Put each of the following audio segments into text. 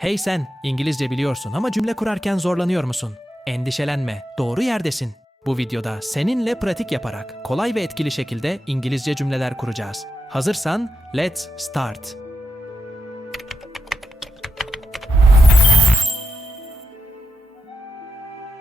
Hey sen, İngilizce biliyorsun ama cümle kurarken zorlanıyor musun? Endişelenme, doğru yerdesin. Bu videoda seninle pratik yaparak kolay ve etkili şekilde İngilizce cümleler kuracağız. Hazırsan, let's start.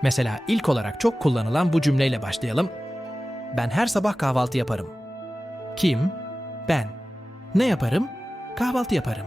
Mesela ilk olarak çok kullanılan bu cümleyle başlayalım. Ben her sabah kahvaltı yaparım. Kim? Ben. Ne yaparım? Kahvaltı yaparım.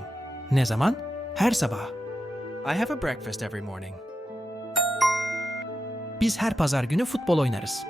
Ne zaman? Her sabah. I have a breakfast every morning. Biz her pazar günü futbol oynarız.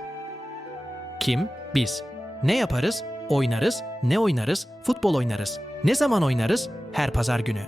Kim? Biz. Ne yaparız? Oynarız. Ne oynarız? Futbol oynarız. Ne zaman oynarız? Her pazar günü.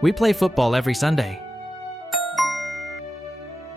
We play football every Sunday.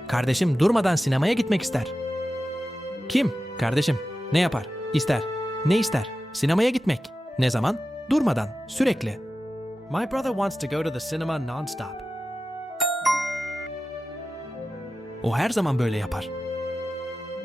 Kardeşim durmadan sinemaya gitmek ister. Kim? Kardeşim. Ne yapar? İster. Ne ister? Sinemaya gitmek. Ne zaman? Durmadan, sürekli. My brother wants to go to the cinema non-stop. O her zaman böyle yapar.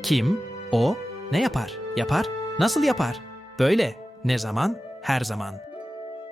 Kim? O? Ne yapar? Yapar? Nasıl yapar? Böyle. Ne zaman? Her zaman.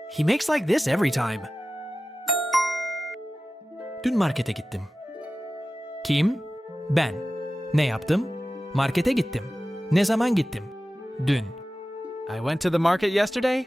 He makes like this every time. Dün markete gittim. Kim? Ben. Ne yaptım? Markete gittim. Ne zaman gittim? Dün. I went to the market yesterday.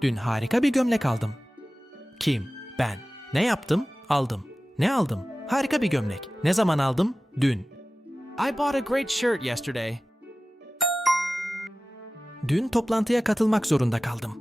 Dün harika bir gömlek aldım. Kim? Ben. Ne yaptım? Aldım. Ne aldım? Harika bir gömlek. Ne zaman aldım? Dün. I bought a great shirt yesterday. Dün toplantıya katılmak zorunda kaldım.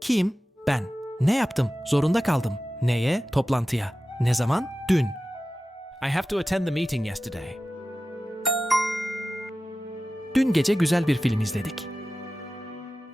Kim? Ben. Ne yaptım? Zorunda kaldım. Neye? Toplantıya. Ne zaman? Dün. I have to attend the meeting yesterday. Dün gece güzel bir film izledik.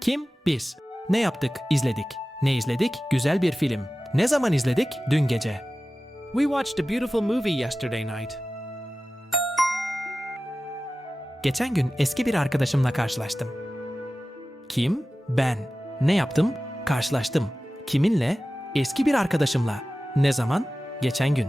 Kim? Biz. Ne yaptık? İzledik. Ne izledik? Güzel bir film. Ne zaman izledik? Dün gece. We watched a beautiful movie yesterday night. Geçen gün eski bir arkadaşımla karşılaştım. Kim? Ben. Ne yaptım? Karşılaştım. Kiminle? Eski bir arkadaşımla. Ne zaman? Geçen gün.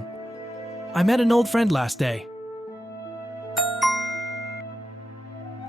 I met an old friend last day.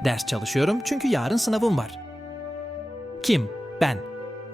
Ders çalışıyorum çünkü yarın sınavım var. Kim? Ben.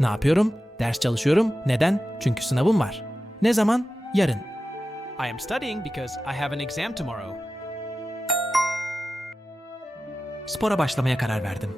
Ne yapıyorum? Ders çalışıyorum. Neden? Çünkü sınavım var. Ne zaman? Yarın. I am studying because I have an exam tomorrow. Spora başlamaya karar verdim.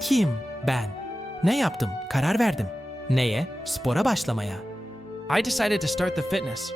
Kim? Ben. Ne yaptım? Karar verdim. Neye? Spora başlamaya. I decided to start the fitness.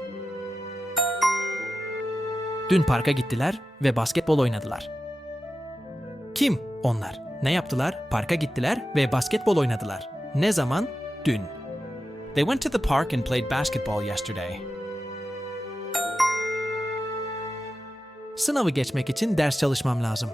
Dün parka gittiler ve basketbol oynadılar. Kim? Onlar. Ne yaptılar? Parka gittiler ve basketbol oynadılar. Ne zaman? Dün. They went to the park and played basketball yesterday. Sınavı geçmek için ders çalışmam lazım.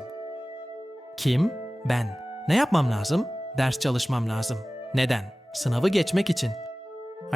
Kim? Ben. Ne yapmam lazım? Ders çalışmam lazım. Neden? Sınavı geçmek için.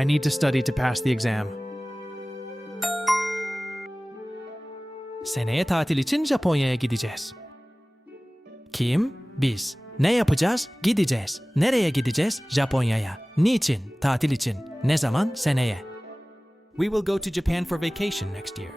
I need to study to pass the exam. Seneye tatil için Japonya'ya gideceğiz. Kim? Biz. Ne yapacağız? Gideceğiz. Nereye gideceğiz? Japonya'ya. Niçin? Tatil için. Ne zaman? Seneye. We will go to Japan for vacation next year.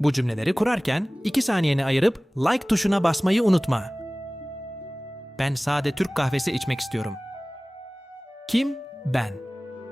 Bu cümleleri kurarken 2 saniyeni ayırıp like tuşuna basmayı unutma. Ben sade Türk kahvesi içmek istiyorum. Kim? Ben.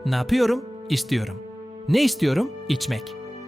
Ne yapıyorum? İstiyorum. Ne istiyorum? İçmek.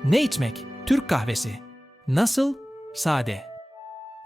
Ne içmek? Türk kahvesi. Nasıl? Sade.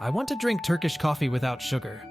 I want to drink Turkish coffee without sugar.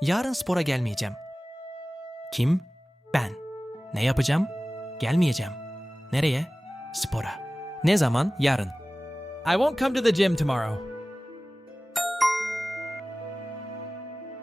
Yarın spora gelmeyeceğim. Kim? Ben. Ne yapacağım? Gelmeyeceğim. Nereye? Spora. Ne zaman? Yarın. I won't come to the gym tomorrow.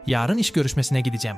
Yarın iş görüşmesine gideceğim.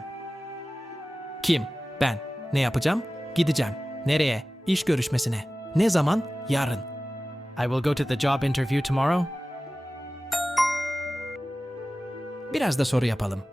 Kim? Ben. Ne yapacağım? Gideceğim. Nereye? İş görüşmesine. Ne zaman? Yarın. I will go to the job interview tomorrow. Biraz da soru yapalım.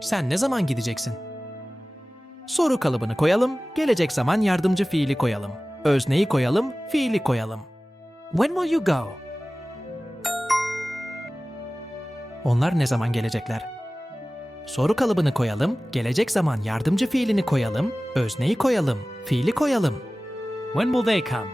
Sen ne zaman gideceksin? Soru kalıbını koyalım, gelecek zaman yardımcı fiili koyalım. Özneyi koyalım, fiili koyalım. When will you go? Onlar ne zaman gelecekler? Soru kalıbını koyalım, gelecek zaman yardımcı fiilini koyalım, özneyi koyalım, fiili koyalım. When will they come?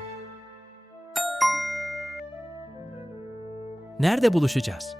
Nerede buluşacağız?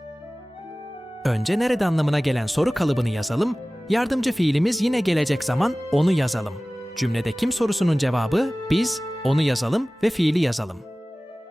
Önce nerede anlamına gelen soru kalıbını yazalım. Yardımcı fiilimiz yine gelecek zaman onu yazalım. Cümlede kim sorusunun cevabı biz, onu yazalım ve fiili yazalım.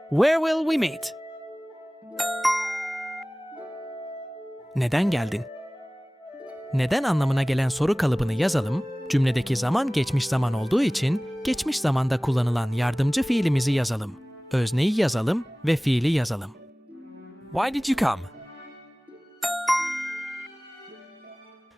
Where will we meet? Neden geldin? Neden anlamına gelen soru kalıbını yazalım. Cümledeki zaman geçmiş zaman olduğu için geçmiş zamanda kullanılan yardımcı fiilimizi yazalım. Özneyi yazalım ve fiili yazalım. Why did you come?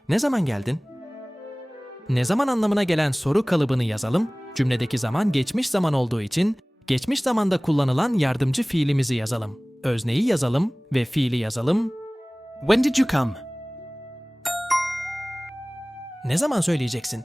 Ne zaman geldin? Ne zaman anlamına gelen soru kalıbını yazalım. Cümledeki zaman geçmiş zaman olduğu için geçmiş zamanda kullanılan yardımcı fiilimizi yazalım. Özneyi yazalım ve fiili yazalım. When did you come? Ne zaman söyleyeceksin?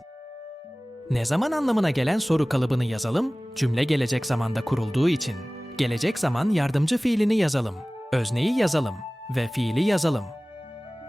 Ne zaman anlamına gelen soru kalıbını yazalım. Cümle gelecek zamanda kurulduğu için gelecek zaman yardımcı fiilini yazalım. Özneyi yazalım ve fiili yazalım.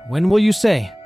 When will you say?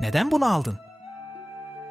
Neden bunu aldın?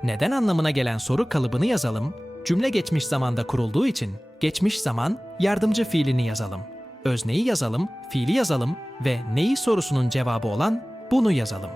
Neden anlamına gelen soru kalıbını yazalım. Cümle geçmiş zamanda kurulduğu için geçmiş zaman yardımcı fiilini yazalım. Özneyi yazalım, fiili yazalım ve neyi sorusunun cevabı olan bunu yazalım.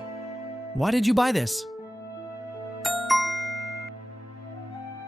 Why did you buy this?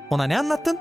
Ona ne anlattın?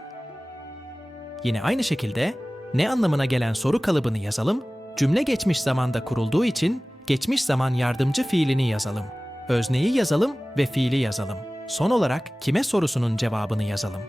Yine aynı şekilde ne anlamına gelen soru kalıbını yazalım. Cümle geçmiş zamanda kurulduğu için geçmiş zaman yardımcı fiilini yazalım. Özneyi yazalım ve fiili yazalım. Son olarak kime sorusunun cevabını yazalım.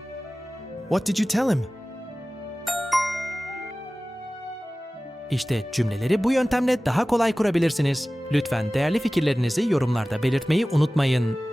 What did you tell him? İşte cümleleri bu yöntemle daha kolay kurabilirsiniz. Lütfen değerli fikirlerinizi yorumlarda belirtmeyi unutmayın.